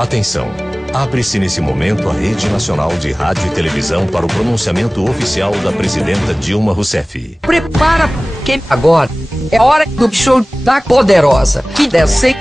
Atenção! Abre-se nesse momento a Rede Nacional de Rádio e Televisão para o pronunciamento oficial da presidenta Dilma Rousseff. Prepara que agora é hora do show da poderosa que desce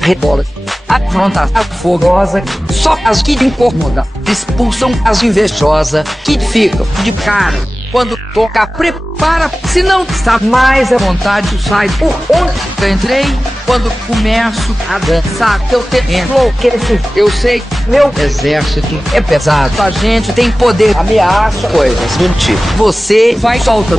rebola. Afronta a fogosa, só as que incomodam, expulsam as invejosas que ficam de cara quando toca. Prepara, se não está mais à vontade, sai por onde eu entrei quando começo a dançar. Eu te enlouqueço, eu sei, meu exército é pesado. A gente tem poder, ameaça coisas do tipo. Você vai soltar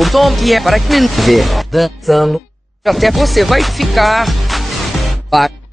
o tom que é para quem ver dançando. Até você vai ficar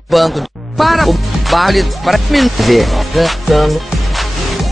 bando para o baile para me ver dançando.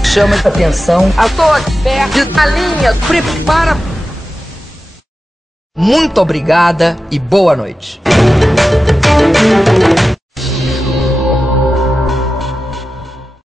Chama a atenção a toda perto da linha. Prepara. Muito obrigada e boa noite.